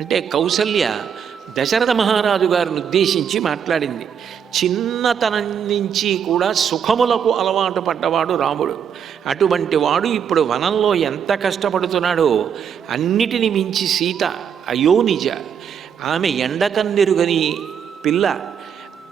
అంటే కౌసల్య దశరథ మహారాజు గారిని ఉద్దేశించి మాట్లాడింది. చిన్నతనం నుంచి కూడా సుఖములకు అలవాటు పడ్డవాడు రాముడు. అటువంటి వాడు ఇప్పుడు వనంలో ఎంత కష్టపడుతున్నాడో అన్నిటిని మించి సీత అయోనిజ ఆమె ఎండకన్నెరుగని పిల్ల.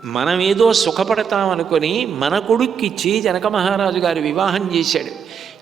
మనమేదో సుఖపడతామనుకొని మన కొడుక్కిచ్చి జనక మహారాజు గారు వివాహం చేశాడు.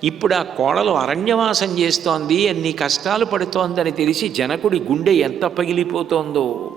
ఇప్పుడు ఆ కోడలు అరణ్యవాసం చేస్తోంది ఎన్ని కష్టాలు పడుతోందని తెలిసి జనకుడి గుండె ఎంత పగిలిపోతోందో.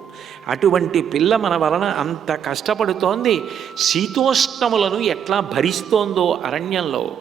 అటువంటి పిల్ల మన వలన అంత కష్టపడుతోంది. శీతోష్ణములను ఎట్లా భరిస్తోందో అరణ్యంలో.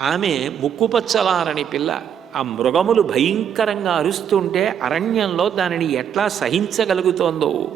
ఆమె ముక్కుపచ్చలారని పిల్ల. ఆ మృగములు భయంకరంగా అరుస్తుంటే అరణ్యంలో దానిని ఎట్లా సహించగలుగుతోందో?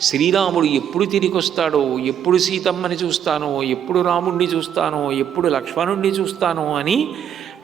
శ్రీరాముడు ఎప్పుడు తిరిగి వస్తాడో ఎప్పుడు సీతమ్మని చూస్తానో? ఎప్పుడు రాముణ్ణి చూస్తానో? ఎప్పుడు లక్ష్మణుణ్ణి చూస్తానో అని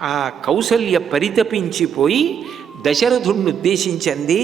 ఆ కౌసల్య పరితపించిపోయి దశరథుణ్ణి ఉద్దేశించింది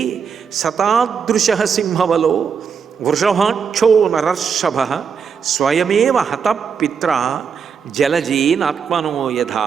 సతాదృశ సింహవలో వృషభాక్షో నరర్షభ స్వయమేవ హతపిత్ర జలజేనాత్మనో యథా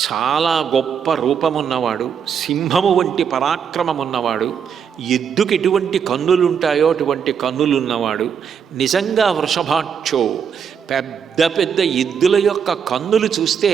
చాలా గొప్ప రూపమున్నవాడు సింహము వంటి పరాక్రమమున్నవాడు ఎద్దుకి ఎటువంటి కన్నులుంటాయో అటువంటి కన్నులున్నవాడు నిజంగా వృషభాక్షో పెద్ద పెద్ద ఎద్దుల యొక్క కన్నులు చూస్తే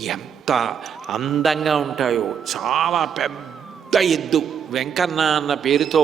ఎంత అందంగా ఉంటాయో చాలా పెద్ద ఎద్దు. వెంకన్న అన్న పేరుతో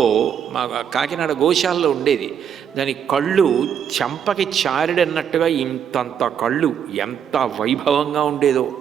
మా కాకినాడ గోశాలలో ఉండేది. దాని కళ్ళు చెంపకి చారిడన్నట్టుగా ఇంతంత కళ్ళు ఎంత వైభవంగా ఉండేదో.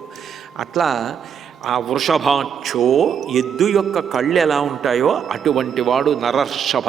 అట్లా ఆ వృషభాక్షో ఎద్దు యొక్క కళ్ళు ఎలా ఉంటాయో అటువంటి వాడు నరర్షభ.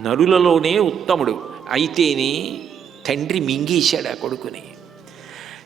నరులలోనే ఉత్తముడు. అయితేనే తండ్రి మింగేశాడు ఆ కొడుకుని.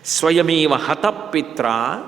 స్వయమేవ హతపిత్ర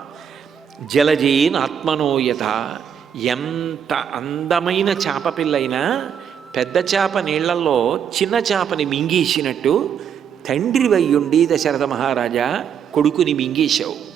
జలజేన్ ఆత్మనోయత ఎంత అందమైన చేప పిల్లైనా పెద్ద చేప నీళ్ళలో చిన్న చేపని మింగేసినట్టు తండ్రి వయ్యుండి దశరథ మహారాజా కొడుకుని మింగేశావు.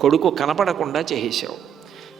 కొడుకు కనపడకుండా చేసేశావు.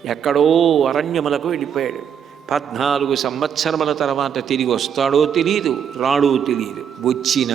ఎక్కడో అరణ్యములకు వెళ్ళిపోయాడు. పద్నాలుగు సంవత్సరముల తర్వాత తిరిగి వస్తాడో తెలియదు రాడో తెలియదు వచ్చిన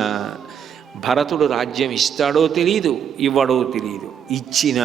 భరతుడు రాజ్యం ఇస్తాడో తెలియదు ఇవ్వడో తెలియదు ఇచ్చిన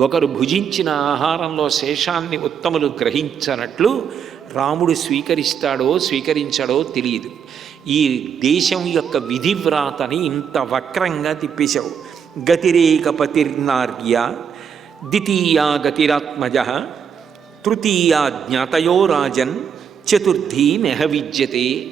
ఒకరు భుజించిన ఆహారంలో శేషాన్ని ఉత్తములు గ్రహించనట్లు రాముడు స్వీకరిస్తాడో స్వీకరించడో తెలియదు ఈ దేశం యొక్క విధివ్రాతని ఇంత వక్రంగా తిప్పేశావు. గతిరేక పతిర్నార్య ద్వితీయా గతిరాత్మజ తృతీయా జ్ఞాతయో రాజన్ చతుర్థీ నెహ విద్యతే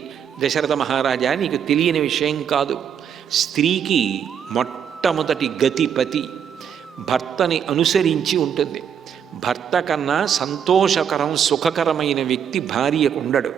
దశరథ మహారాజా నీకు తెలియని విషయం కాదు. స్త్రీకి మొట్టమొదటి గతిపతి భర్తని అనుసరించి ఉంటుంది. భర్త కన్నా సంతోషకరం సుఖకరమైన వ్యక్తి భార్యకు ఉండడు.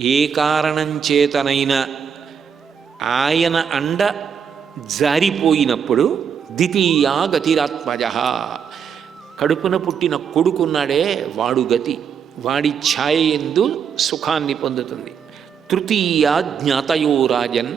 ఏ కారణం చేతనైనా ఆయన అండ జారిపోయినప్పుడు ద్వితీయా గతిరాత్మజ కడుపున పుట్టిన కొడుకున్నాడే వాడు గతి. వాడి ఛాయ ఎందు సుఖాన్ని పొందుతుంది. తృతీయ జ్ఞాతయో రాజన్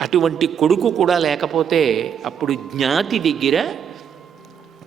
అటువంటి కొడుకు కూడా లేకపోతే అప్పుడు జ్ఞాతి దగ్గర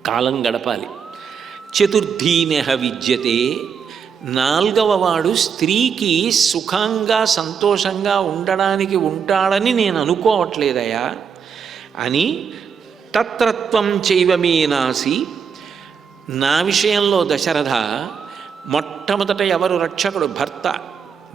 కాలం గడపాలి. చతుర్థీనెహ విద్యతే. నాల్గవ వాడు స్త్రీకి సుఖంగా సంతోషంగా ఉండడానికి ఉంటాడని నేను అనుకోవట్లేదయా అని తత్రత్వం చెవమేనాసి నా విషయంలో దశరథ మొట్టమొదట ఎవరు రక్షకుడు? భర్త.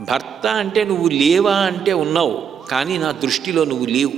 భర్త అంటే నువ్వు లేవా అంటే ఉన్నావు కానీ నా దృష్టిలో నువ్వు లేవు.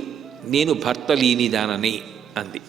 నేను భర్త లేనిదానని అంది.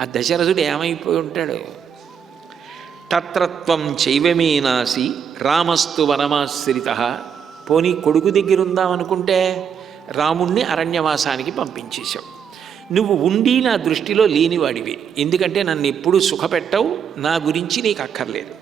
ఆ దశరథుడు ఏమైపోయి ఉంటాడు? తత్రత్వం చైవమే నాసి రామస్తు వనమాశ్రిత. పోనీ కొడుకు దగ్గరుందామనుకుంటే రాముణ్ణి అరణ్యవాసానికి పంపించేశావు. నువ్వు ఉండి నా దృష్టిలో లేనివాడివి. ఎందుకంటే నన్ను ఎప్పుడూ సుఖపెట్టవు నా గురించి నీకు అక్కర్లేదు.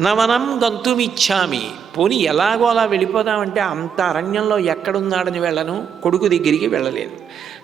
నవనం గంతుమిచ్చామి. పోని ఎలాగో అలా వెళ్ళిపోదామంటే అంత అరణ్యంలో ఎక్కడున్నాడని వెళ్ళను కొడుకు దగ్గరికి వెళ్ళలేదు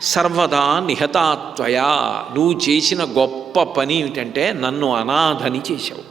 సర్వదా నిహతాత్వయా నువ్వు చేసిన గొప్ప పని ఏమిటంటే నన్ను అనాథని చేశావు.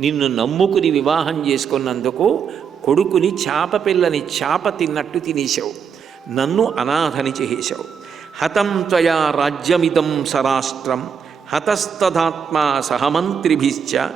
నిన్ను నమ్ముకుని వివాహం చేసుకున్నందుకు కొడుకుని చేప పిల్లని చేప తిన్నట్టు తినేశావు. నన్ను అనాథని చేసావు హతం త్వయా రాజ్యమిదం సరాష్ట్రం హతస్తదాత్మా సహమంత్రిభిశ్చ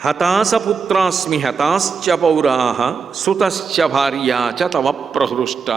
హతాసపుత్రాస్మి హతాశ్చ పౌరా సుతశ్చ భార్యా చ తవ ప్రహృష్ట.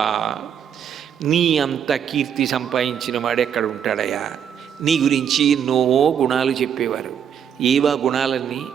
నీ అంత కీర్తి సంపాదించిన వాడు ఎక్కడ ఉంటాడయా నీ గురించి ఎన్నో గుణాలు చెప్పేవారు. ఏవా గుణాలన్నీ?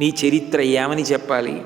నీ చరిత్ర ఏమని చెప్పాలి?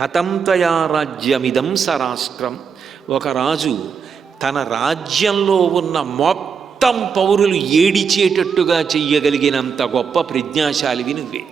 హతం త్వయా రాజ్యమిదం సరాష్ట్రం. ఒక రాజు తన రాజ్యంలో ఉన్న మొత్తం పౌరులు ఏడిచేటట్టుగా చెయ్యగలిగినంత గొప్ప ప్రజ్ఞాశాలివి నువ్వే.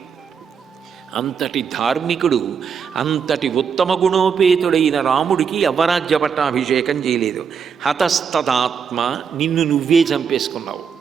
అంతటి ధార్మికుడు అంతటి ఉత్తమ గుణోపేతుడైన రాముడికి యవ్వరాజ్య పట్టాభిషేకం చేయలేదు. హతస్తదాత్మ నిన్ను నువ్వే చంపేసుకున్నావు.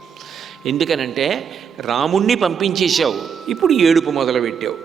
ఎందుకనంటే రాముణ్ణి పంపించేశావు ఇప్పుడు ఏడుపు మొదలుపెట్టావు.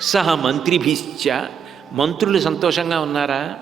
సహ మంత్రిభిశ్చ మంత్రులు సంతోషంగా ఉన్నారా?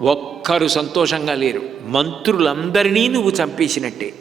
ఒక్కరు సంతోషంగా లేరు. మంత్రులందరినీ నువ్వు చంపేసినట్టే.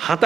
హత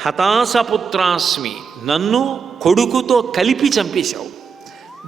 హతాసపుత్రాస్మి నన్ను కొడుకుతో కలిపి చంపేశావు.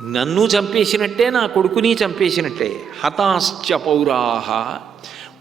నన్ను చంపేసినట్టే నా కొడుకుని చంపేసినట్టే. హతాశ్చ పౌరాహ.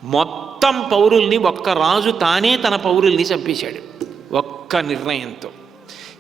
మొత్తం పౌరుల్ని ఒక్క రాజు తానే తన పౌరుల్ని చంపేశాడు. ఒక్క నిర్ణయంతో.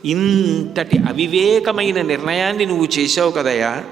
ఇంతటి అవివేకమైన నిర్ణయాన్ని నువ్వు చేసావు కదయా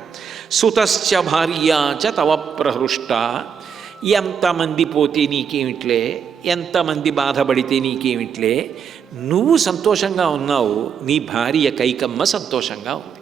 సుతశ్చ భార్యాచ తవ ప్రహృష్ట. ఎంతమంది పోతే నీకేమిట్లే? ఎంతమంది బాధపడితే నీకేమిట్లే? నువ్వు సంతోషంగా ఉన్నావు నీ భార్య కైకమ్మ సంతోషంగా ఉంది.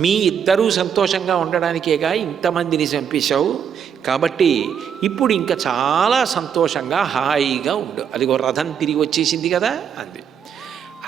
మీ ఇద్దరూ సంతోషంగా ఉండడానికేగా ఇంతమందిని చంపేశావు? కాబట్టి ఇప్పుడు ఇంకా చాలా సంతోషంగా హాయిగా ఉండు. అదిగో రథం తిరిగి వచ్చేసింది కదా అంది.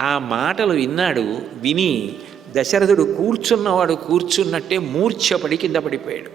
ఆ మాటలు విన్నాడు విని దశరథుడు కూర్చున్నవాడు కూర్చున్నట్టే మూర్ఛపడి కింద పడిపోయాడు.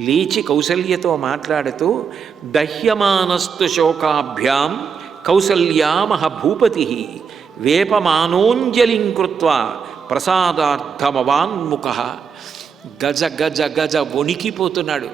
లేచి కౌసల్యతో మాట్లాడుతూ దహ్యమానస్తు శోకాభ్యాం కౌసల్యామహ భూపతి వేపమానోంజలింకృత్వ ప్రసాదార్థమవాన్ముఖ. గజ గజ గజ వణికిపోతున్నాడు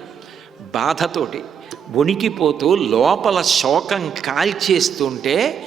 బాధతోటి. వణికిపోతూ లోపల శోకం కాల్చేస్తుంటే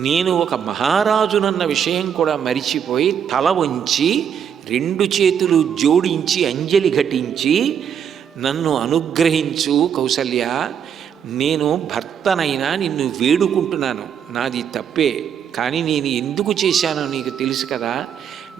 నేను ఒక మహారాజునన్న విషయం కూడా మరిచిపోయి తల వంచి రెండు చేతులు జోడించి అంజలి ఘటించి నన్ను అనుగ్రహించు కౌసల్య నేను భర్తనైనా నిన్ను వేడుకుంటున్నాను. నాది తప్పే. కానీ నేను ఎందుకు చేశానో నీకు తెలుసు కదా.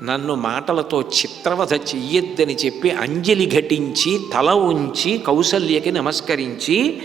నన్ను మాటలతో చిత్రవధ చెయ్యొద్దని చెప్పి అంజలి ఘటించి తల ఉంచి కౌసల్యకి నమస్కరించి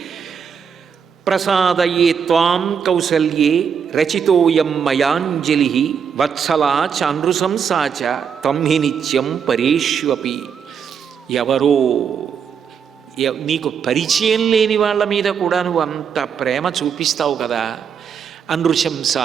ప్రసాదయే త్వాం కౌసల్యే రచితోయం మయాంజలి వత్సలా చానృశంసా చ త్వం హి నిత్యం పరేష్వపి. ఎవరో ఎ- నీకు పరిచయం లేని వాళ్ళ మీద కూడా నువ్వు అంత ప్రేమ చూపిస్తావు కదా. అనృశంస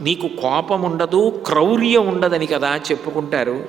నీకు కోపం ఉండదు క్రౌర్యం ఉండదని కదా చెప్పుకుంటారు.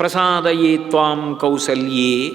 ప్రసాదయే త్వాం కౌసల్యే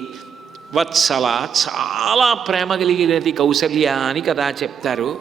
వత్సల చాలా ప్రేమ కలిగినది కౌసల్య అని కదా చెప్తారు.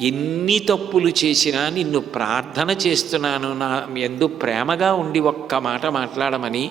ఎన్ని తప్పులు చేసినా నిన్ను ప్రార్థన చేస్తున్నాను. నా ఎందు ప్రేమగా ఉండి ఒక్క మాట మాట్లాడమని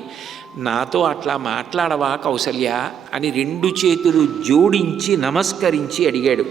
నాతో అట్లా మాట్లాడవా కౌసల్య అని రెండు చేతులు జోడించి నమస్కరించి అడిగాడు.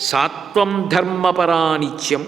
సాత్వం ధర్మపరానిత్యం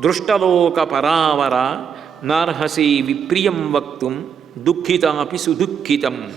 దృష్టలోక పరావర నార్హసి విప్రియం వక్తుం దుఃఖితాపి సుదుఃఖితం.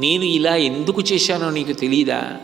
నేను ఇలా ఎందుకు చేశానో నీకు తెలీదా?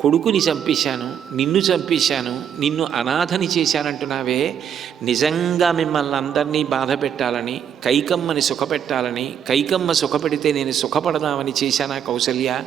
కొడుకుని చంపేశాను నిన్ను చంపేశాను నిన్ను అనాథని చేశానంటున్నావే. నిజంగా మిమ్మల్ని అందరినీ బాధ పెట్టాలని కైకమ్మని సుఖపెట్టాలని కైకమ్మ సుఖపెడితే నేను సుఖపడదామని చేశానా కౌసల్య?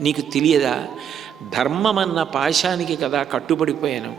నీకు తెలియదా? ధర్మమన్న పాశానికి కదా కట్టుబడిపోయాను.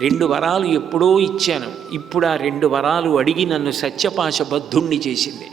రెండు వరాలు ఎప్పుడో ఇచ్చాను. ఇప్పుడు ఆ రెండు వరాలు అడిగి నన్ను సత్యపాశ బద్ధుణ్ణి చేసింది.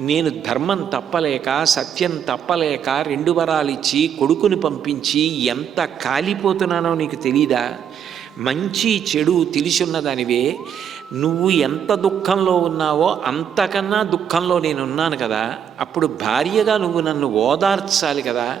నేను ధర్మం తప్పలేక సత్యం తప్పలేక రెండు వరాలు ఇచ్చి కొడుకుని పంపించి ఎంత కాలిపోతున్నానో నీకు తెలీదా? మంచి చెడు తెలిసున్నదానివే నువ్వు ఎంత దుఃఖంలో ఉన్నావో అంతకన్నా దుఃఖంలో నేను ఉన్నాను కదా. అప్పుడు భార్యగా నువ్వు నన్ను ఓదార్చాలి కదా.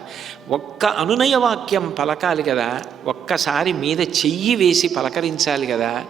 ఒక్క అనునయ వాక్యం పలకాలి కదా. ఒక్కసారి మీద చెయ్యి వేసి పలకరించాలి కదా.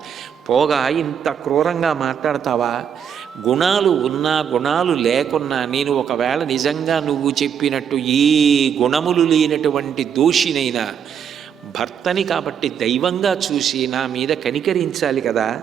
పోగా ఇంత క్రూరంగా మాట్లాడతావా? గుణాలు ఉన్నా గుణాలు లేకున్నా నేను ఒకవేళ నిజంగా నువ్వు చెప్పినట్టు ఏ గుణములు లేనటువంటి దోషినైనా భర్తని కాబట్టి దైవంగా చూసి నా మీద కనికరించాలి కదా?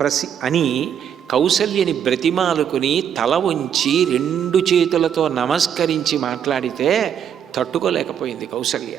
ప్రసి అని కౌసల్యని బ్రతిమాలుకుని తల ఉంచి రెండు చేతులతో నమస్కరించి మాట్లాడితే తట్టుకోలేకపోయింది కౌసల్య.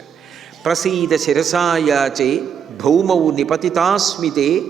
ప్రసీద శిరసాయాచే భౌమౌ నిపతితాస్మితే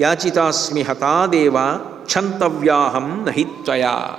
యాచితాస్మి హతాదేవ క్షంతవ్యాహం నహిత్వయా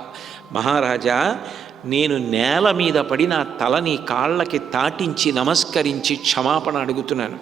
మహారాజా నేను నేల మీద పడి నా తలని కాళ్ళకి తాటించి నమస్కరించి క్షమాపణ అడుగుతున్నాను.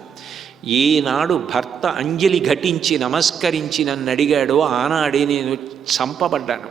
ఏనాడు భర్త అంజలి ఘటించి నమస్కరించి నన్ను అడిగాడో ఆనాడే నేను చంపబడ్డాను.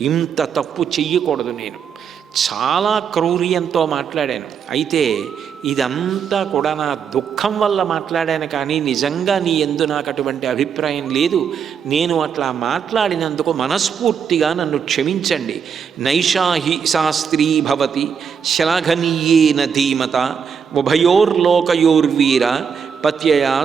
ఇంత తప్పు చెయ్యకూడదు నేను. చాలా క్రౌర్యంతో మాట్లాడాను. అయితే ఇదంతా కూడా నా దుఃఖం వల్ల మాట్లాడాను కానీ నిజంగా నీ ఎందు నాకు అటువంటి అభిప్రాయం లేదు. నేను అట్లా మాట్లాడినందుకు మనస్ఫూర్తిగా నన్ను క్షమించండి. నైషాహి శాస్త్రీ భవతి శ్లాఘనీయేన ధీమత ఉభయోర్లోకయోర్వీర పత్యయా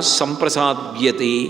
సంప్రసాద్యతే.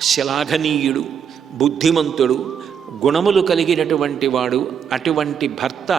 శ్లాఘనీయుడు బుద్ధిమంతుడు గుణములు కలిగినటువంటి వాడు అటువంటి భర్త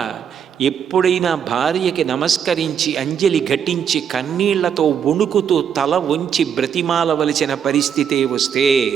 ఎప్పుడైనా భార్యకి నమస్కరించి అంజలి ఘటించి కన్నీళ్ళతో వణుకుతూ తల వంచి బ్రతిమాలవలసిన పరిస్థితే వస్తే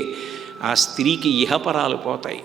ఆ స్త్రీకి ఇహపరాలు పోతాయి.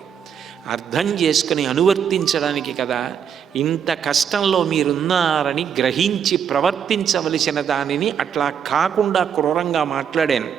అర్థం చేసుకుని అనువర్తించడానికి కదా ఇంత కష్టంలో మీరున్నారని గ్రహించి ప్రవర్తించవలసిన దానిని అట్లా కాకుండా క్రూరంగా మాట్లాడాను.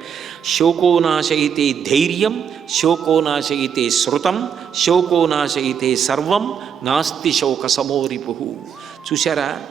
శోకోనాశయితే ధైర్యం శోకోనాశయితే శృతం శోకోనాశయితే సర్వం నాస్తి శోక సమోరిపు చూసారా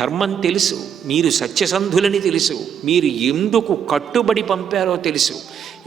ధర్మం తెలుసు మీరు సత్యసంధులని తెలుసు మీరు ఎందుకు కట్టుబడి పంపారో తెలుసు.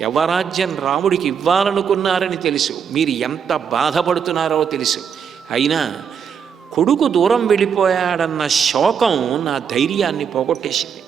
యవరాజ్యం రాముడికి ఇవ్వాలనుకున్నారని తెలుసు. మీరు ఎంత బాధపడుతున్నారో తెలుసు. అయినా కొడుకు దూరం వెళ్ళిపోయాడన్న శోకం నా ధైర్యాన్ని పోగొట్టేసింది.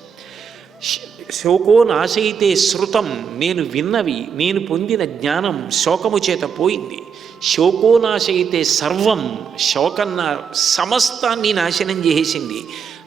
శోకో నాశయితే శృతం నేను విన్నవి నేను పొందిన జ్ఞానం శోకము చేత పోయింది. శోకో నాశయితే సర్వం శోకం నా సమస్తాన్ని నాశనం చేసింది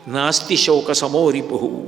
నాస్తి శోక సమోరిపు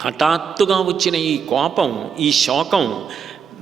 హఠాత్తుగా వచ్చిన ఈ కోపం ఈ శోకం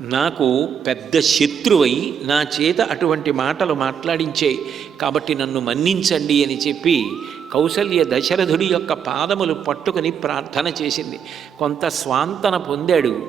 నాకు పెద్ద శత్రువై నా చేత అటువంటి మాటలు మాట్లాడించే కాబట్టి నన్ను మన్నించండి అని చెప్పి కౌసల్య దశరథుడి యొక్క పాదములు పట్టుకుని ప్రార్థన చేసింది. కొంత స్వాంతన పొందాడు.